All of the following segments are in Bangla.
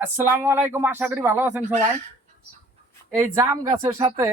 আসসালামু আলাইকুম, আশা করি ভালো আছেন সবাই। এই জাম গাছের সাথে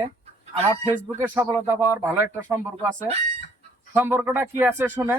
আমার ফেসবুকের সফলতা পাওয়ার ভালো একটা সম্পর্ক আছে। সম্পর্কটা কি আছে শুনে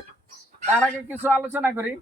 তার আগে কিছু আলোচনা করি।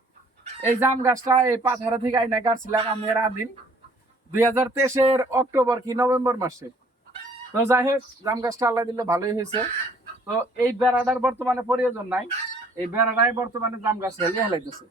এই জাম গাছটা এই পাথারা থেকে আইনা কাটছিলাম আমি এর আদিন দুই হাজার তেইশের অক্টোবর কি নভেম্বর মাসে। তো যাই হোক, জাম গাছটা আল্লাহ দিলে ভালোই হয়েছে। তো এই বেড়াটার বর্তমানে প্রয়োজন নাই। এই বেড়াটাই বর্তমানে জাম গাছ হেলিয়ে হেলাইতেছে।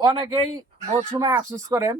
অনেকেই বহুত সময় আফসোস করেন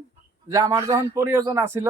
যে আমার যখন প্রয়োজন আছিল,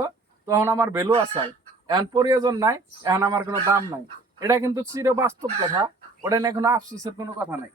তখন আমার ভ্যালু আছে। এখন প্রয়োজন নাই, এখন আমার কোনো দাম নাই। এটা কিন্তু চির বাস্তব কথা, ওটা নিয়ে কোনো আফসোসের কোনো কথা নাই।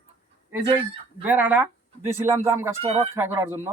এই যে বেড়াটা দিয়েছিলাম জাম গাছটা রক্ষা করার জন্য,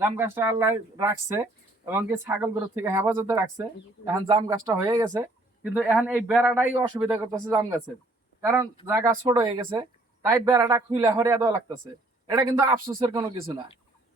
জাম গাছটা আল্লাহ রাখছে, এবং কি ছাগল গরুর থেকে হেফাজতে রাখছে। এখন জাম গাছটা হয়ে গেছে, কিন্তু এখন এই বেড়াটাই অসুবিধা করতেছে জাম গাছের। কারণ জায়গা ছোট হয়ে গেছে, তাই বেড়াটা খুলে হরিয়া দেওয়া লাগতেছে। এটা কিন্তু আফসোসের কোনো কিছু না।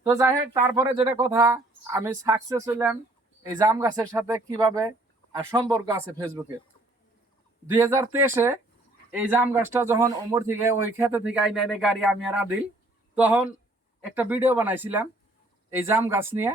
তো যাই হোক তারপরে যেটা কথা, আমি সাকসেস হইলাম এই জাম গাছের সাথে কীভাবে আর সম্পর্ক আছে ফেসবুকে দুই হাজার তেইশে এই জাম গাছটা যখন ওমর থেকে, ওই খেতে থেকে আইনে এনে গাড়ি, আমি আর আদিল, তখন একটা ভিডিও বানাইছিলাম এই জাম গাছ নিয়ে।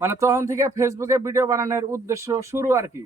মানে তখন থেকে ফেসবুকে ভিডিও বানানোর উদ্দেশ্য শুরু আর কি।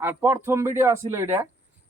আর প্রথম ভিডিও আসছিল এটা।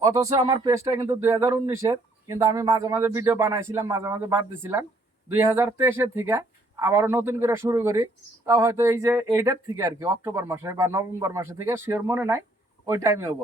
অথচ আমার পেজটা কিন্তু দুই হাজার উনিশের, কিন্তু আমি মাঝে মাঝে ভিডিও বানাইছিলাম, মাঝে মাঝে বাদ দিছিলাম। দুই হাজার তেইশের থেকে আবারও নতুন করে শুরু করি, তাও হয়তো এই যে এইটার থেকে আর কি, অক্টোবর মাসে বা নভেম্বর মাসে থেকে শিওর মনে নাই, ওই টাইমে হব।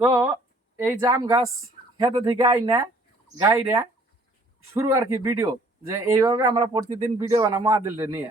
তো এই জাম গাছ খেতে থেকে আইনা, গাইরা শুরু আর কি ভিডিও যে এইভাবে আমরা প্রতিদিন ভিডিও বানাবো আদিল নিয়ে।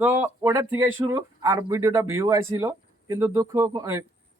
তো ওটার থেকেই শুরু, আর ভিডিওটা ভিউ আইছিল, কিন্তু দুঃখ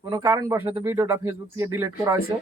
কোনো কারণবশত ভিডিওটা ফেসবুক থেকে ডিলিট করা হয়েছে।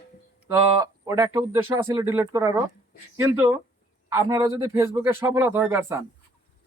তো ওটা একটা উদ্দেশ্য আছিল ডিলিট করারও। কিন্তু আপনারা যদি ফেসবুকে সফলতা হইবার চান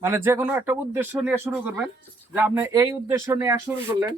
মানে যে কোনো একটা উদ্দেশ্য নিয়ে শুরু করবেন, যে আপনি এই উদ্দেশ্য নিয়ে শুরু করলেন,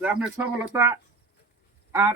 যে আপনি সফলতা আর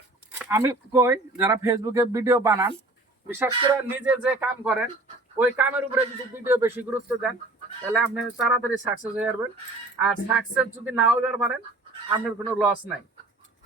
আমি কই, যারা ফেসবুকে ভিডিও বানান, বিশেষ করে নিজে যে কাম করেন, ওই কামের উপরে যদি ভিডিও বেশি গুরুত্ব দেন, তাহলে আপনি তাড়াতাড়ি সাকসেস হয়ে যাবেন। আর সাকসেস যদি নাও হইবার পারেন, আপনার কোনো লস নাই।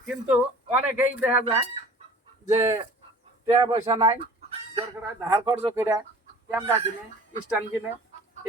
কিন্তু অনেকেই দেখা যায় যে টাকা পয়সা নাই, দরকার ধার খরচ করে ক্যামেরা কিনে স্ট্যান্ড কিনে,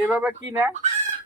এভাবে কিনে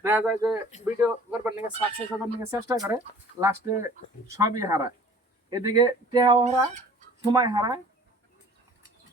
দেখা যায় যে ভিডিও করবার নিকে সাকসেস হবার নিকে চেষ্টা করে লাস্টে সবই হারায়। এদিকে টেহাও হারায় সময় হারায়।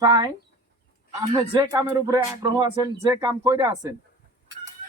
তাই আপনি যে কামের উপরে আগ্রহ আছেন, যে কাম কইরা আছেন,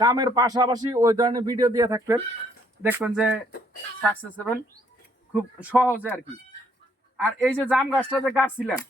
কামের পাশাপাশি ওই ধরনের ভিডিও দিয়ে থাকবেন। দেখবেন যে সাকসেস হবেন খুব সহজে আর কি। আর এই যে জাম গাছটা যে গাছছিলেন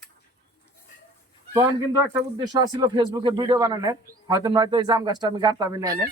তখন কিন্তু একটা উদ্দেশ্য ছিল ফেসবুকে ভিডিও বানানোর। হয়তো নয়তো এই জাম গাছটা আমি গাড়তামই না এনে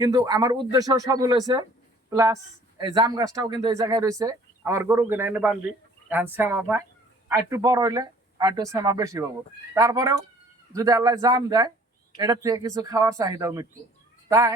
কিন্তু আমার উদ্দেশ্য সফল হয়েছে প্লাস এই জাম গাছটাও কিন্তু এই জায়গায় রয়েছে আমার গরু কিনে এনে বান্ধি এখন শ্যামা পায়। আর একটু বড় হইলে আর একটু শ্যামা বেশি পাবো। তারপরেও যদি আল্লাহ জাম দেয়, এটার থেকে কিছু খাওয়ার চাহিদাও মিটবে। তাই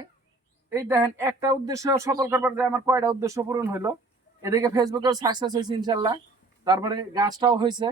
এই দেখেন, একটা উদ্দেশ্য সফল করবার যে আমার কয়টা উদ্দেশ্য পূরণ হইল। এদিকে ফেসবুকেও সাকসেস হয়েছে ইনশাল্লাহ। তারপরে গাছটাও হয়েছে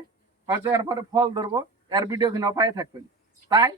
হয়তো এরপরে ফল ধরবো, এর ভিডিও কিনেও পাই থাকবেন। তাই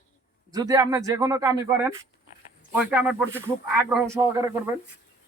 যদি আপনি যে কোনো কামই করেন ওই কামের প্রতি খুব আগ্রহ সহকারে করবেন।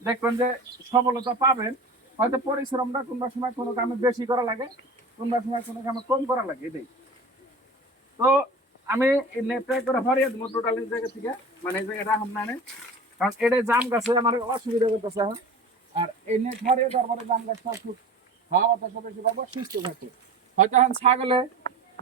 দেখবেন যে সফলতা পাবেন। হয়তো পরিশ্রমটা কোনবা সময় কোনো কামে বেশি করা লাগে, কোনবা সময় কোনো কামে কম করা লাগে, এটাই। তো আমি নেটে করে হরিয়ে দেবো টোটাল এই জায়গা থেকে মানে এই জায়গাটা হাম না কারণ এটা জাম গাছে আমার অসুবিধা করতেছে এখন। আর এই নেট হরিয়ে তারপরে জাম গাছটা খুব হাওয়া বাতাসটা বেশি পাবো, সুস্থ থাকে হয়তো এখন ছাগলে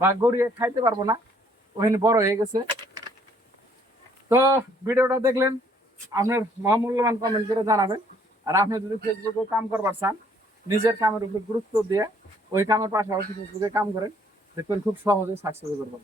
বা গড়িয়ে খাইতে পারব না, ওখানে বড় হয়ে গেছে। তো ভিডিওটা দেখলেন, আপনার মহামূল্যবান কমেন্ট করে জানাবেন। আর আপনি যদি ফেসবুকে কাম করবার চান, নিজের কামের উপরে গুরুত্ব দিয়ে ওই কামের পাশাপাশি ফেসবুকে কাম করেন, দেখবেন খুব সহজে সাকসেস করবেন